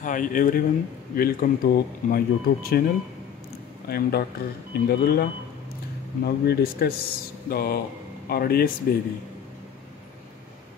Hi everyone, welcome to my YouTube channel. I am Dr. Imdadullah. Now we discuss the RDS baby.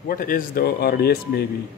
What is the RDS baby?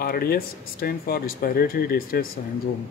RDS stands for Respiratory Distress Syndrome,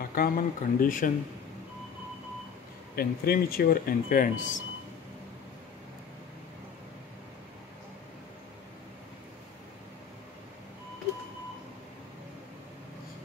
a common condition in premature infants.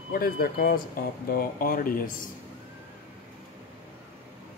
What is the cause of the RDS?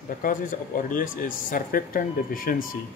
The causes of RDS is surfactant deficiency.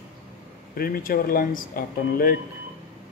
Premature lungs often lack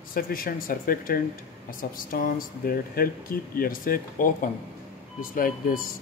sufficient surfactant, a substance that help keep your sac open. Just like this.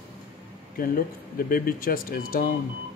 You can look the baby chest is down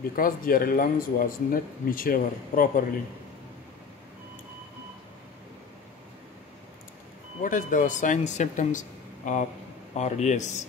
because their lungs was not mature properly. What is the sign symptoms RDS?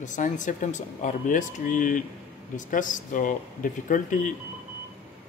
The sign symptoms RDS we discuss the difficulty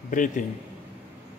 breathing,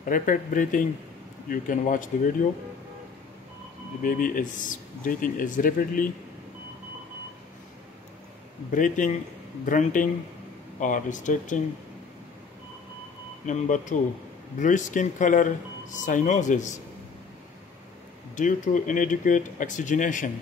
rapid breathing. You can watch the video. The baby is breathing is rapidly. Breathing, grunting, or retracting. Number two, blue skin color cyanosis due to inadequate oxygenation.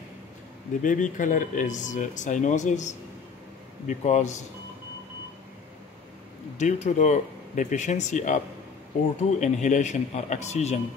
The baby color is uh, cyanosis because due to the deficiency of O2 inhalation or oxygen.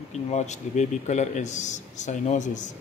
You can watch the baby color is cyanosis.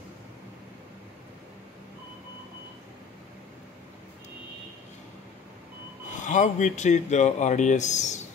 How we treat the RDS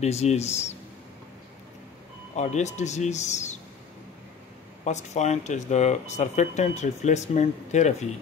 disease? RDS disease first point is the surfactant replacement therapy.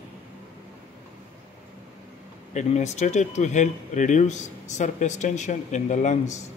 Administered to help reduce surface tension in the lungs.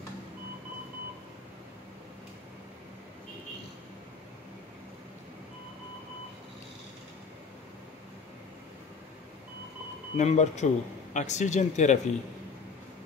Number 2 Oxygen therapy.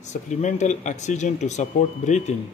Supplemental oxygen to support breathing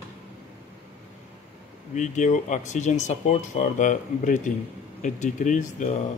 we give oxygen support for the breathing. It decreases the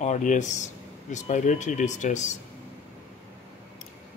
RDS respiratory distress.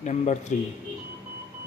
Number three,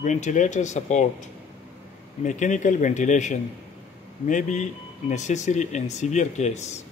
ventilator support. Mechanical ventilation may be necessary in severe case.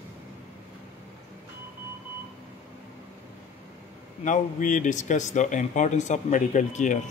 Now we discuss the importance of medical care.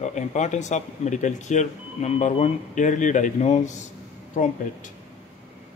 The importance of medical care number one, early diagnose, prompt.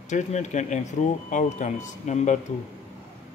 Treatment can improve outcomes. Number two,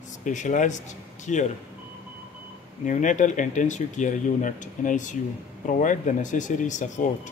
specialized care. Neonatal intensive care unit NICU provide the necessary support.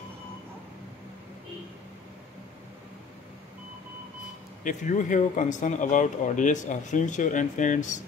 If you have concern about RDS or future infants,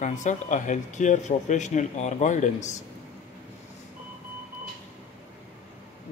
consult a healthcare professional or guidance.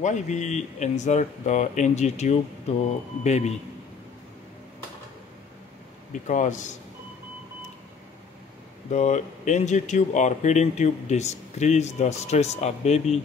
Why we insert the NG tube to baby? Because the NG tube or feeding tube decrease the stress of baby.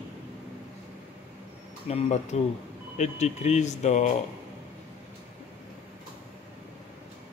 Number two it decrease the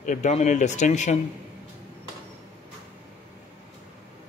abdominal distension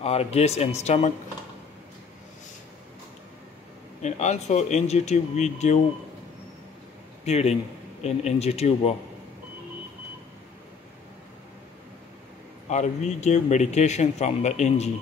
or gas in stomach and also NG tube we give feeding in NG tube or we give medication from the NG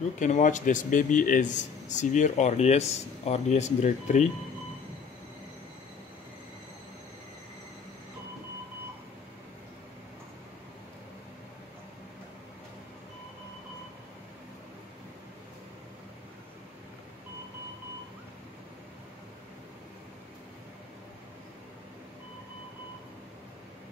you can watch this baby is severe RDS RDS grade 3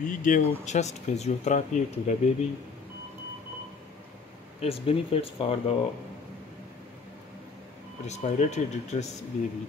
we give chest physiotherapy to the baby. Its benefits for the respiratory distress baby